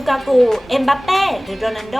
ูกากู เอ็มบัปเป้หรือโรนัลโด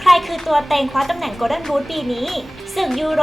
ใครคือตัวเต็งคว้าตำแหน่งโกลเด้นบู t ปีนี้ศึกยูโร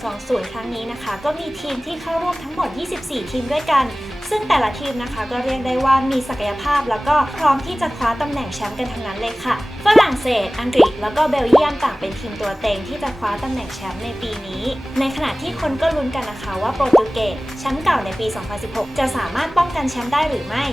2020 ครั้งนี้นะคะ ก็มีทีมที่เข้าร่วมทั้งหมด 24 ทีมด้วยกัน ซึ่งแต่ละทีมนะคะก็เรียกได้ว่ามีศักยภาพ แล้วก็พร้อมที่จะคว้าตำแหน่งแชมป์กันทั้งนั้นเลยค่ะ ฝรั่งเศส อังกฤษ แล้วก็เบลเยียมต่างเป็นทีมตัวเต็งที่จะคว้าตำแหน่งแชมป์ในปีนี้ ในขณะที่คนก็ลุ้นกันนะคะว่าโปรตุเกสแชมป์เก่าในปี 2016 จะสามารถป้องกันแชมป์ได้หรือไม่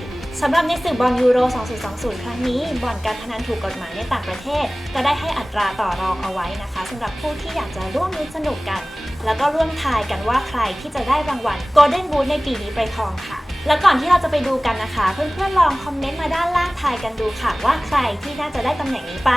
สำหรับในศึกบอลยูโร 2020 ครั้งนี้บ่อนการพนันถูกกฎหมายในต่างประเทศ ก็ได้ให้อัตราต่อรองเอาไว้นะคะสำหรับผู้ที่อยากจะร่วมลุ้นสนุกกัน แล้วก็ร่วมทายกันว่าใครที่จะได้รางวัล Golden Boot ในปีนี้ไปครองค่ะ แล้วก่อนที่เราจะไปดูกันนะคะ เพื่อนๆลองคอมเมนต์มาด้านล่างทายกันดูค่ะ ว่าใครที่น่าจะได้ตำแหน่งนี้ไป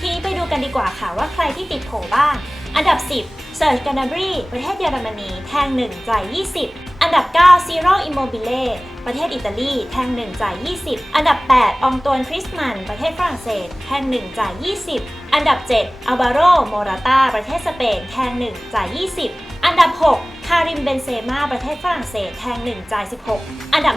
ทีนี้ไปดูกันดีกว่าค่ะว่าใครที่ติดโผบ้าง อันดับ 10เซิร์ชกานาบรีประเทศเยอรมนีแทง1จ่าย20 อันดับ 9ซีโร่อิโมบิเล่ประเทศอิตาลีแทง1จ่าย20 อันดับ 8อองตวนคริสมัน ประเทศฝรั่งเศสแทง1จ่าย20 อันดับ 7อัลบาโรโมราตาประเทศสเปนแทง1จ่าย20 อันดับ 6 คาริมเบนเซม่าประเทศฝรั่งเศสแทง 1 จ่าย 16 อันดับ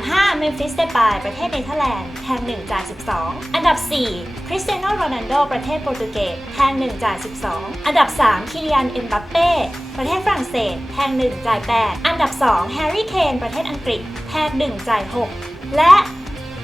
5 เมมฟิสเดปายประเทศเนเธอร์แลนด์แทง 1 จ่าย 12 อันดับ 4 คริสเตียโนโรนัลโดประเทศโปรตุเกสแทง 1 จ่าย 12 อันดับ 3 คิริยันเอ็มบัปเป้ประเทศฝรั่งเศสแทง 1 จ่าย 8 อันดับ 2 แฮร์รี่เคนประเทศอังกฤษแทง 1 จ่าย 6 และ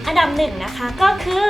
อันดับ 1 นะคะก็คือ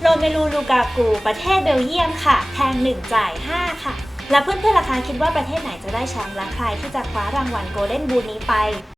โรเมลูลูกากูประเทศเบลเยียมค่ะ แทง 1 จ่าย 5 ค่ะ และเพื่อนๆล่ะคะคิดว่าประเทศไหนจะได้แชมป์และใครที่จะคว้ารางวัลโกลเด้นบูนี้ไป